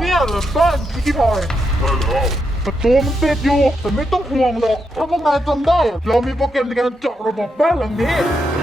เนี่ยเหรอบ้านชิคกี้พายได้แล้วประตูมันปิดอยู่แต่ไม่ต้องห่วงหรอกถ้าพวกนายจำได้ เรามีโปรแกรมในการเจาะระบบบ้านหลังนี้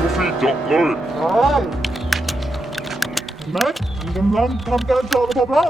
ลูฟี่เจาะเลยใช่แม็กมันกำลังทำการเจาะระบบแล้ว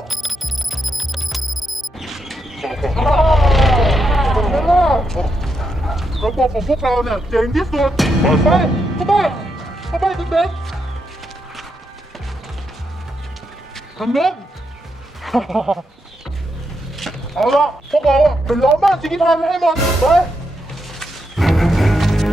อ้าวเห็นไหมล่ะระบบของพวกเราเนี่ยเจ๋งที่สุดไปไปเข้าไปเข้าไปเด็กๆทางนู้น เอาละพวกเราอะเป็นล้อมบ้านสิงคิพายไม่ให้หมดไป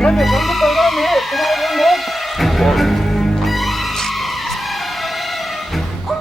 งั้นเดี๋ยวฉันก็ไปด้านนี้ไปด้านนู้นโอ้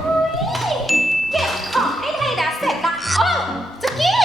ยเก็บของให้ไทยดัสเสร็จละโอ้จักกี้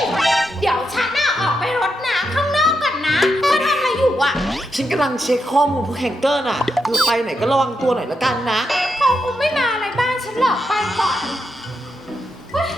เดี๋ยวฉันน่ะออกไปรดน้ำข้างนอกก่อนนะเธอทำอะไรอยู่อะฉันกำลังเช็คข้อมูลพวกแฮงเกอร์น่ะคือไปไหนก็ระวังตัวหน่อยละกันนะ เขาคงไม่มาอะไรบ้านฉันหรอกไปก่อน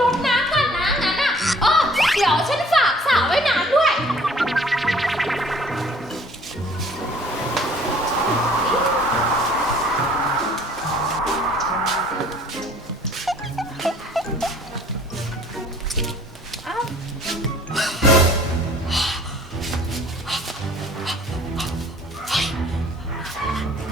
รดน้ำก่อนนะงั้นอะโอ้เดี๋ยวฉันฝาก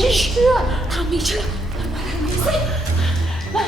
ไม่เชื่อทำไม่เชื่อมาทางนี้สิว้า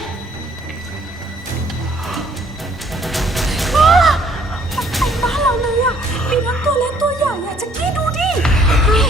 มันเป็นบ้านเราเลยอะ มีทั้งตัวเล็กตัวใหญ่อะจักกี้ดูดิเฮ้ย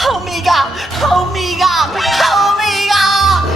เฮามีกะเฮามีกะเฮามีกะ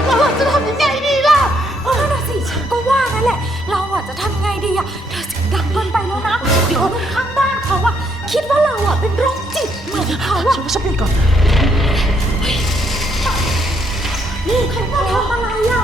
เราจะทำยังไงดีล่ะเออนั่นนะสิฉันก็ว่านั่นแหละ เราอะจะทำไงดีอะเธอเสียงดังเกินไปแล้วนะ เดี๋ยวคนข้างบ้านเขาอะ คิดว่าเราอะเป็นโรคจิตเหมือนเขาอะฉันว่าฉันไปก่อนนี่ใครมาทำอะไรอะ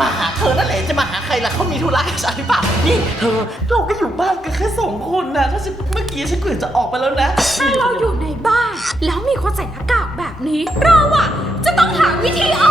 มาหาเธอนั่นแหละจะมาหาใครล่ะเขามีธุระกับฉันหรือเปล่านี่เธอเราก็อยู่บ้านกันแค่สองคนนะถ้าฉันเมื่อกี้ฉันเกือบจะออกไปแล้วนะถ้าเราอยู่ในบ้าน แล้วมีคนใส่หน้ากากแบบนี้ เราอะจะต้องหาวิธีเอา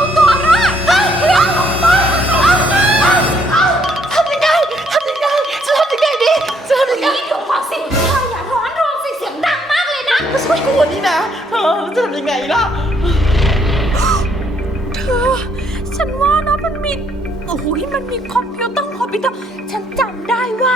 โอ้โหมันมีคอมพิวเตอร์คอมพิวเตอร์ ฉันจำได้ว่า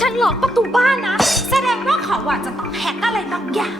ฉันล็อกประตูบ้านนะ แสดงว่าเขาอะจะต้องแฮกอะไรบางอย่าง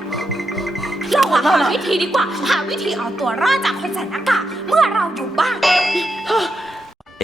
เราอะหาวิธีดีกว่า หาวิธีเอาตัวรอดจากคนใส่หน้ากากเมื่อเราอยู่บ้าน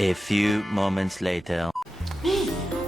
A few moments later. นี่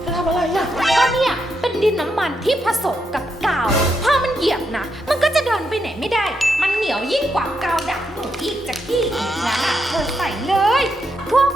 เธอทำอะไรอะก็เนี่ยเป็นดินน้ำมันที่ผสมกับกาวพอมันเหยียบนะ มันก็จะเดินไปไหนไม่ได้ มันเหนียวยิ่งกว่ากาวดักหนูอีกจากกี้งั้นอะเธอใส่เลย พวก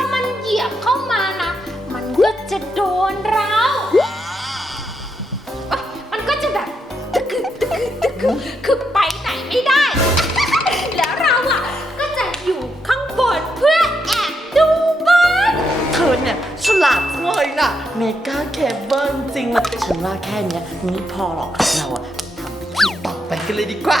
กันเลยดีกว่า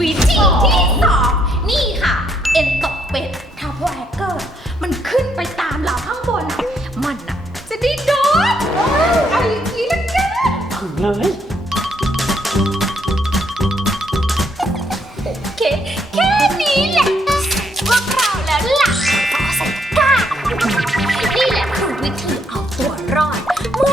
วิธีที่ส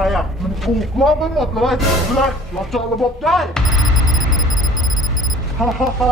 อะอะ มันถูกมอบไปหมดเลยแรกเราเจอระบบได้ ฮ่าฮ่าฮ่า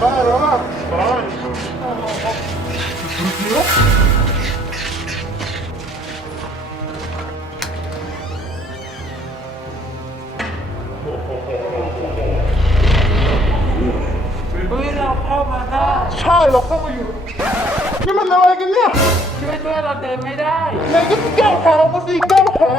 ได้แล้วล่ะได้เดี๋ยวเฮ้ยเราเข้ามาได้ใช่เราเข้ามาอยู่ ก็ก้าวขาออกมาสิก้าวขา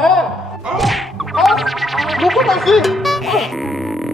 เอาเอาลุกขึ้นมาสิ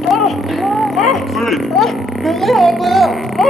เอาเอาเอาสิเอาดึงไม่ออกเลยอะเอา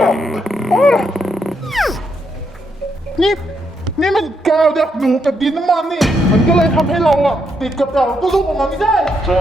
เอานี่นี่มันกาวดักหนูกับดินน้ำมันนี่ มันก็เลยทำให้เราอะติดกับเราก็ลุกออกมาไม่ได้ ใช่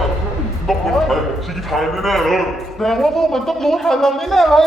ต้องเป็นใครของชิคกี้พายแน่ๆเลยแสดงว่าพวกมันต้องรู้ทันเราแน่ๆเลย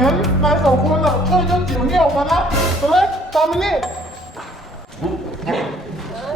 งั้นนายสองคนอะช่วยเจ้าจิ๋วนี่ออกมานะตัวเล็กตามมานี่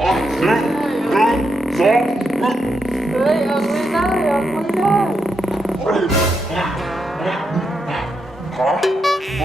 อะหนึ่งหนึ่งสองเฮ้ยเอาไม่ได้เอาไม่ได้ขาม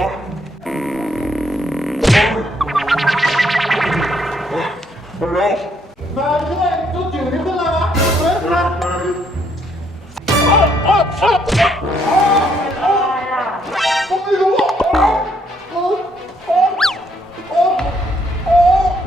าแล้วนายช่วยเจ้าจิ๋วนี่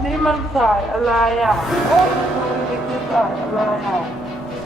นี่มันสายอะไรอะอ้าวนี่คือสายอะไรอะ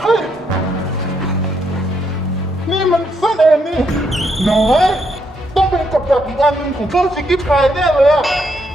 เฮ้ยนี่มันเส้นเอ็นนี่หน้อยต้องเป็นกับดักอีกอันหนึ่งของเจ้าชิคกี้พายแน่เลยอะ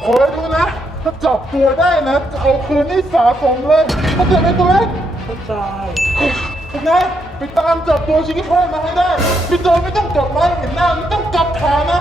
ขอให้ดูนะ ถ้าจับตัวได้นะจะเอาคืนนี่สาสมเลยเข้าใจไหมตัวเล็กเข้าใจ คุณนายไปตามจับตัวชิคกี้พายมาให้ได้ไม่เจอไม่ต้องจับไม้เห็นหน้าไม่ต้องจับขานะ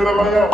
เป็นอะไรอะ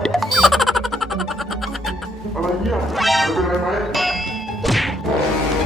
อะไรเนี่ยอะไรเป็นอะไรไหม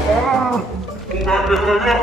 อ้าวพวกนายเป็นอะไรเนี่ย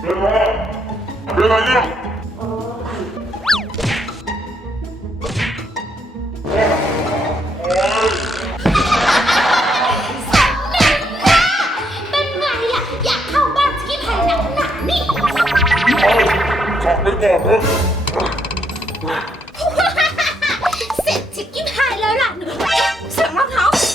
เป็นอะไรอะเป็นอะไรเนี่ย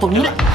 เอา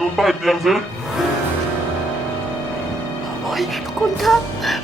ดูใต้เตียงสิโอ้ยทุกคนครับ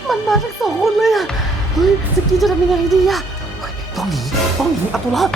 มันมาทั้งสองคนเลยอะเฮ้ยสกีจะทำยังไงดีอะเฮ้ยต้องหนี ต้องหนีเอาตัวรอด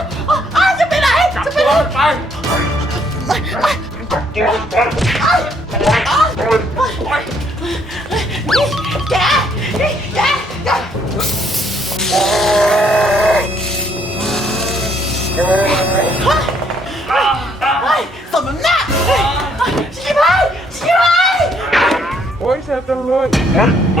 จังเลยไปไป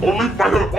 เอารีบไปเถอะไป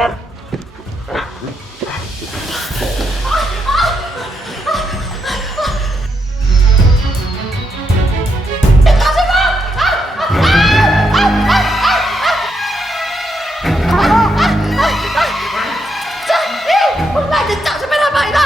จะนี่พวกนายจะจับฉันไปทำไมล่ะ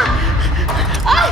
เอ้ย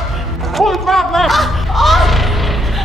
พูดมากเลยโอ๊ย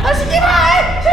เอาชิคกี้พายช่ว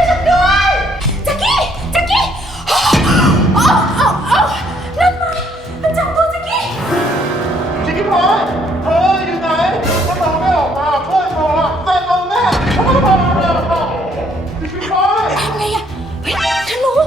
ยฉัน ชิคกี้ยเธออยู่ไหนถ้าเธอไม่ออกมาช่วยโทรเต้นตรงแน่ชิคกี้พาย ทำไงอะเฮ้ยฉันรู้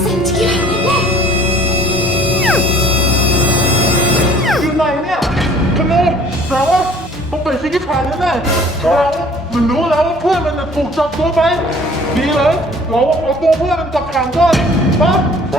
เซ็นจ็คกี้หายแน่อยู่ไหนเนี่ยขโมยเราต้องเป็นชิคกี้พายแน่ๆเรามันรู้แล้วว่าเพื่อนมันถูกจับตัวไป ดีเลยเราเอาตัวเพื่อนมันจับขังก่อนปไป